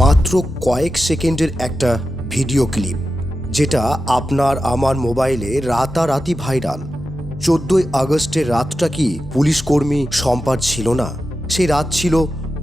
মাত্র কয়েক সেকেন্ডের একটা ভিডিও ক্লিপ, যেটা আপনার আমার মোবাইলে রাতারাতি ভাইরাল। চোদ্দই আগস্টের রাতটা কি পুলিশ কর্মী সম্পার ছিল না? সেই রাত ছিল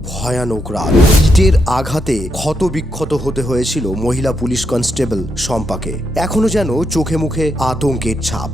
ভয়ানক রাত। ইটের আঘাতে ক্ষতবিক্ষত হতে হয়েছিল মহিলা পুলিশ কনস্টেবল সম্পাকে। এখনও যেন চোখে মুখে আতঙ্কের ছাপ।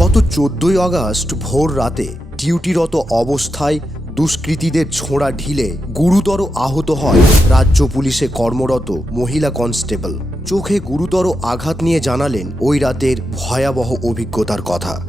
গত চোদ্দই আগস্ট ভোর রাতে ডিউটিরত অবস্থায় দুষ্কৃতীদের ছোঁড়া ঢিলে গুরুতর আহত হয় রাজ্য পুলিশে কর্মরত মহিলা কনস্টেবল। চোখে গুরুতর আঘাত নিয়ে জানালেন ওই রাতের ভয়াবহ অভিজ্ঞতার কথা।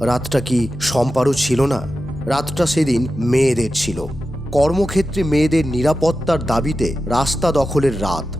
রাতটা কি সম্পারও ছিল না? রাতটা সেদিন মেয়েদের ছিল। কর্মক্ষেত্রে মেয়েদের নিরাপত্তার দাবিতে রাস্তা দখলের রাত।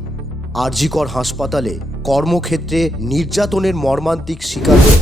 আরজিকর হাসপাতালে কর্মক্ষেত্রে নির্যাতনের মর্মান্তিক শিকারে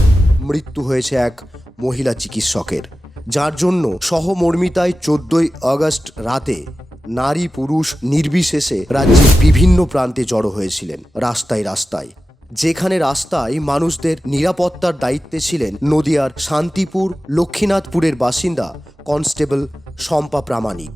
মৃত্যু হয়েছে এক মহিলা চিকিৎসকের। যার জন্য সহমর্মিতায় চোদ্দই আগস্ট রাতে নারী পুরুষ নির্বিশেষে রাজ্যের বিভিন্ন প্রান্তে জড়ো হয়েছিলেন, রাস্তায় রাস্তায়। যেখানে রাস্তায় মানুষদের নিরাপত্তার দায়িত্বে ছিলেন নদিয়ার শান্তিপুর, লক্ষ্মীনাথপুরের বাসিন্দা কনস্টেবল শম্পা প্রামাণিক।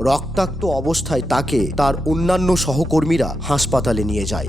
রক্তাক্ত অবস্থায় তাকে তার অন্যান্য সহকর্মীরা হাসপাতালে নিয়ে যায়।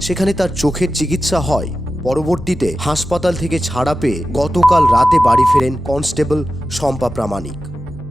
সেখানে তার চোখের চিকিৎসা হয় পরবর্তীতে হাসপাতাল থেকে ছাড়া পেয়ে গতকাল রাতে বাড়ি ফেরেন কনস্টেবল শম্পা প্রামাণিক।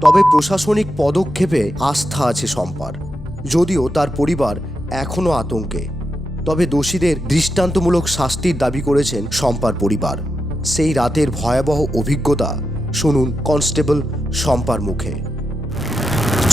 তবে প্রশাসনিক পদক্ষেপে আস্থা আছে শম্পার, যদিও তার পরিবার এখনও আতঙ্কে। তবে দোষীদের দৃষ্টান্তমূলক শাস্তির দাবি করেছেন শম্পার পরিবার। সেই রাতের ভয়াবহ অভিজ্ঞতা শুনুন কনস্টেবল শম্পার মুখে।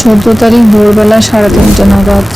চোদ্দ তারিখ ভোরবেলা সাড়ে তিনটে নাগাদ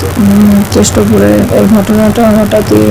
কেষ্টপুরে এই ঘটনাটা হঠাৎই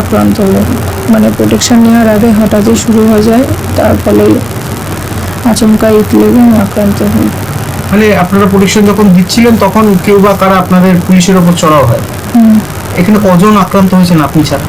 আক্রান্ত হলো। মানে প্রোটেকশন নেওয়ার আগে হঠাৎই শুরু হয়ে যায় তার ফলে আচমকা ইট লেগে আক্রান্ত হই মানে আপনারা প্রোটেকশন যখন দিচ্ছিলেন তখন কেউ বা কারা আপনাদের পুলিশের ওপর চড়াও হয়? এখানে কজন আক্রান্ত হয়েছেন আপনি ছাড়া?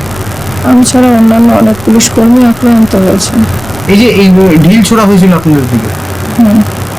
আমি ছাড়া অন্যান্য অনেক পুলিশ কর্মী আক্রান্ত হয়েছে এই যে এই ঢিল ছোড়া হয়েছিল আপনাদের দিকে?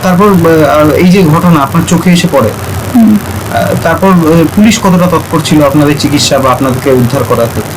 তারপর এই যে ঘটনা আপনার চোখে এসে পড়ে। তারপর পুলিশ কতটা তৎপর ছিল আপনাদের চিকিৎসা বা আপনাদেরকে উদ্ধার করার ক্ষেত্রে?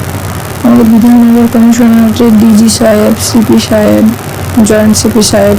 আমাদের বিধাননগর কমিশনার হচ্ছে ডিজি সাহেব সিপি সাহেব জয়েন্ট সিপি সাহেব,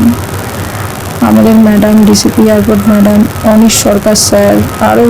আমাদের madam DCP airport madam Anish Sarkar sir আরও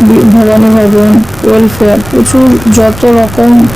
বি- ভবানী ভবন ওয়েলফেয়ার প্রচুর যত রকম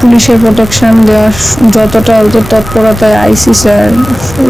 পুলিশের প্রোটেকশন দেওয়া, যতটা ওদের তৎপরতায় আইসি স্যার,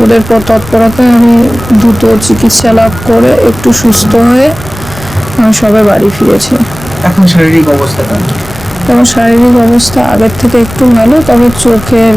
ওদের পর তৎপরতায় আমি দ্রুত চিকিৎসা লাভ করে একটু সুস্থ হয়ে, আমি সবাই বাড়ি ফিরেছি। এখন শারীরিক অবস্থা তেমন শারীরিক অবস্থা আগের থেকে একটু ভালো তবে চোখের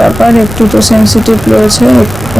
ব্যাপার একটু তো সেন্সিটিভ রয়েছে।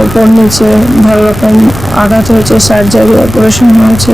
ওপর নিচে ভালো রকম আঘাত হয়েছে সার্জারি অপারেশন হয়েছে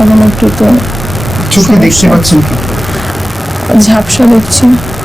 এখন একটু তো চোখে দেখতে। পাচ্ছেন কি? ঝাপসা দেখছি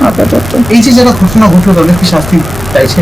আপাতত। এই যে যারা ঘটনা ঘটলো তাদের কি শাস্তি চাইছে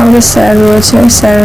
আমাদের স্যার রয়েছে স্যার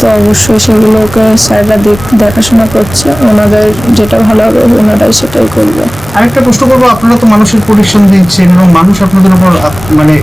তো অবশ্যই সেগুলোকে স্যাররা দেখাশোনা করছে। ওনাদের যেটা ভালো হবে ওনারাই সেটাই করবে। আরেকটা প্রশ্ন করব আপনারা তো মানুষের প্রোটেকশন দিচ্ছেন এবং মানুষ আপনাদের উপর মানে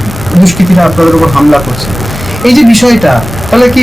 দুষ্কৃতীরা আপনাদের উপর হামলা করছে। এই যে বিষয়টা তাহলে কি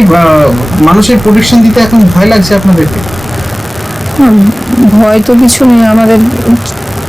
মানুষের প্রোটেকশন দিতে এখন ভয় লাগছে আপনাদেরকে? ভয় তো কিছু নেই। আমাদের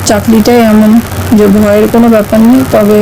চাকরিটাই এমন যে ভয়ের কোনো ব্যাপার নেই। তবে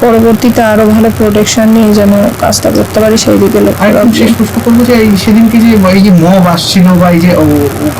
পরবর্তীতে আরও ভালো প্রোটেকশন নিয়ে যেন কাজটা করতে পারি সেই দিকে প্রশ্ন করব যে এই সেদিনকে যে এই যে মব আসছিল বা এই যে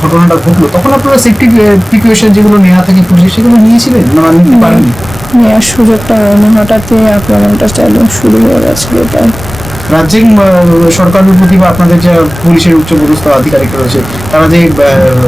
ঘটনাটা ঘটলো তখন আপনারা সেফটি প্রিপারেশন যেগুলো নেওয়া থাকে পুলিশ সেগুলো নিয়েছিলেন? না নিতে পারেননি? নেওয়ার সুযোগটা হয়নি হঠাৎই আক্রমণটা চালু শুরু হয়ে গেছে এটা রাজ্যের সরকারের প্রতি বা আপনাদের যে পুলিশের উচ্চপদস্থ আধিকারিক রয়েছে তারা যে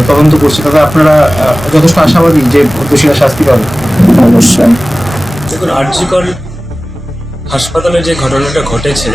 তদন্ত করছে তাতে আপনারা যথেষ্ট আশাবাদী যে দোষীরা শাস্তি পাবে? অবশ্যই। দেখুন, আরজিকর হাসপাতালে যে ঘটনাটা ঘটেছে,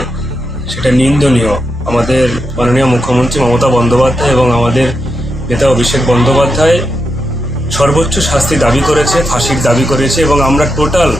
সেটা নিন্দনীয়। আমাদের মাননীয় মুখ্যমন্ত্রী মমতা বন্দ্যোপাধ্যায় এবং আমাদের নেতা অভিষেক বন্দ্যোপাধ্যায় সর্বোচ্চ শাস্তি দাবি করেছে, ফাঁসির দাবি করেছে এবং আমরা টোটাল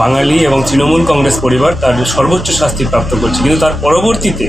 বাঙালি এবং তৃণমূল কংগ্রেস পরিবার তার সর্বোচ্চ শাস্তি প্রাপ্ত করছি। কিন্তু তার পরবর্তীতে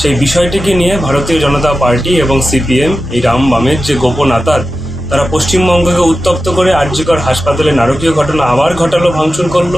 সেই বিষয়টিকে নিয়ে ভারতীয় জনতা পার্টি এবং সিপিএম, এই রাম বামের যে গোপন আতাত তারা পশ্চিমবঙ্গকে উত্তপ্ত করে আর্যিকর হাসপাতালে নারকীয় ঘটনা আবার ঘটালো, ভাঙচুর করল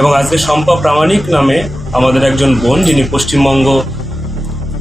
এবং আজকে শম্পা প্রামাণিক নামে আমাদের একজন বোন যিনি পশ্চিমবঙ্গ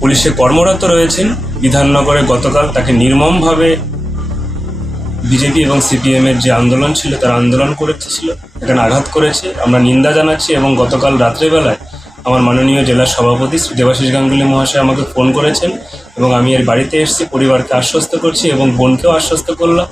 পুলিশে কর্মরত রয়েছেন, বিধাননগরে গতকাল তাকে নির্মমভাবে বিজেপি এবং সিপিএমের যে আন্দোলন ছিল, তার আন্দোলন করেছিল, এখানে আঘাত করেছে। আমরা নিন্দা জানাচ্ছি এবং গতকাল রাত্রেবেলায় আমার মাননীয় জেলার সভাপতি শ্রী দেবাশিস গাঙ্গুলি মহাশয় আমাকে ফোন করেছেন এবং আমি এর বাড়িতে এসেছি, পরিবারকে আশ্বস্ত করছি এবং বোনকেও আশ্বস্ত করলাম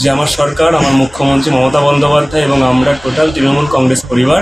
যে আমার সরকার, আমার মুখ্যমন্ত্রী মমতা বন্দ্যোপাধ্যায় এবং আমরা টোটাল তৃণমূল কংগ্রেস পরিবার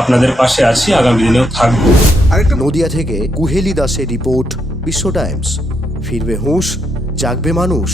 আপনাদের পাশে আছি, আগামী দিনেও থাকব। নদিয়া থেকে কুহেলি দাসের রিপোর্ট, বিশ্ব টাইমস। ফিরবে হুঁশ, জাগবে মানুষ।